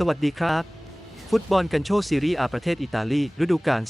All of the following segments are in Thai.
สวัสดีครับ ฟุตบอลกันโชซีรีอาประเทศอิตาลี ฤดูกาล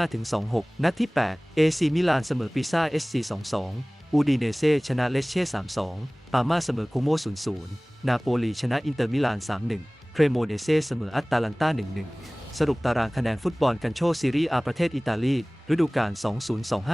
2025-26 นัดที่8 AC มิลานเสมอปิซ่า SC 2-2 อูดิเนเซ่ชนะเลสเช่3-2 ปาม่าเสมอโคโม0-0 นาโปลีชนะอินเตอร์มิลาน 3-1 เครโมเนเซ่เสมออัตตาลันตา1-1 สรุปตารางคะแนนฟุตบอลกันโชซีรีอาประเทศอิตาลี ฤดูกาล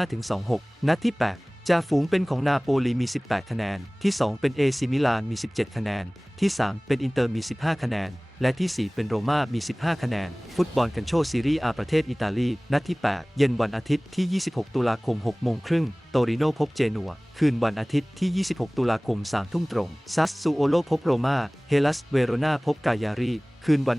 2025-26 นัดที่ 8 จ่าฝูงเป็นของนาโปลีมี 18 คะแนน ที่ 2 เป็นเอซิมิลานมี 17 คะแนน ที่ 3 เป็นอินเตอร์มี 15 คะแนน และที่ 4 เป็นโรม่ามี 15 คะแนน ฟุตบอลกันโชซีรีอาประเทศอิตาลี นัดที่ 8 เย็นวันอาทิตย์ที่ 26 ตุลาคม 6 โมงครึ่ง โตริโนพบเจนัว คืนวันอาทิตย์ที่ 26 ตุลาคม 3 ทุ่มตรง ซัสซูโอโลพบโรม่า เฮลัส เวโรนาพบกายารี คืนวัน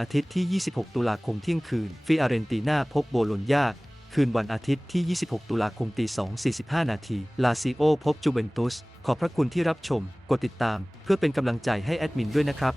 อาทิตย์ที่ 26 ตุลาคมเที่ยงคืน ฟิอาเรนติน่าพบโบโลญญา คืนวันอาทิตย์ที่ 26 ตุลาคมตี2.45 นาทีลาซิโอพบจูเวนตุส ขอบพระคุณที่รับชม กดติดตาม เพื่อเป็นกำลังใจให้แอดมินด้วยนะครับ